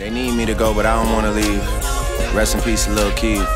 They need me to go, but I don't wanna leave. Rest in peace, Lil Keith.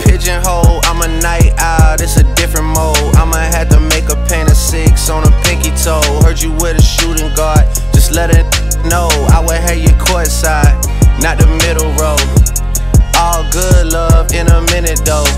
Pigeonhole, I'm a night owl, it's a different mode. I'ma have to make a paint of six on a pinky toe. Heard you with a shooting guard, just let it know. I would have you courtside, not the middle row. All good love in a minute though.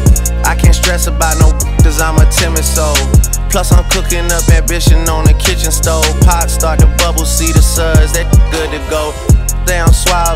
I can't stress about no cause I'm a timid soul. Plus I'm cooking up ambition on the kitchen stove.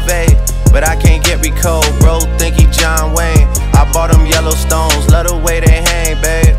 Suave, but I can't get recalled. Bro, think he John Wayne. I bought them Yellowstones, love the way they hang, babe.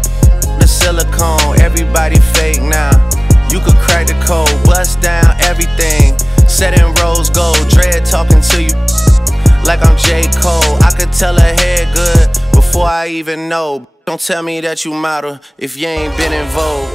The silicone, everybody fake now. You could crack the code, bust down everything. Set in rose gold, dread talking to you like I'm J. Cole. I could tell her head good before I even know. Don't tell me that you model if you ain't been in vogue.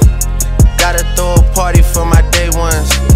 Gotta throw a party for my day ones.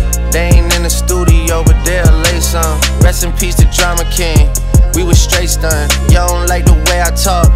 Stunned. Y'all don't like the way I talk.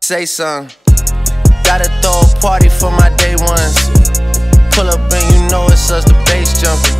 Say something. Gotta throw a party for my day ones. Pull up and you know it's us, the bass jumping.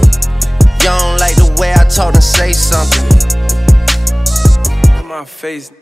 Y'all don't like the way I talk and say something. My face.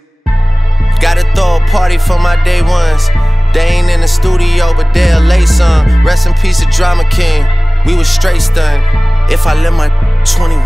Gotta throw a party for my day ones. They ain't in the studio, but they'll lay some. Rest in peace to Drama King. We was straight stunned. If I let my 21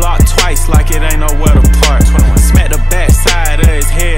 block twice like it ain't nowhere to park. Smack the back side of his head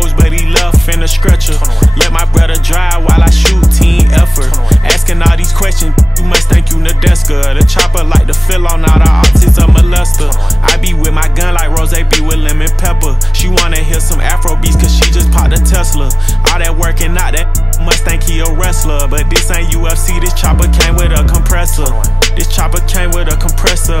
think he a wrestler, but this ain't UFC. This chopper came with a compressor. This chopper came with a compressor.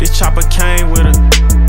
This chopper came with a.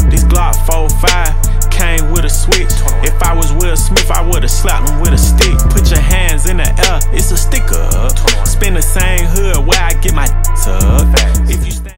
This Glock 45 came with a switch. If I was Will Smith, I would've slapped him with a stick. Put your hands in the air, it's a sticker. Spin the same hood where I get my up. If you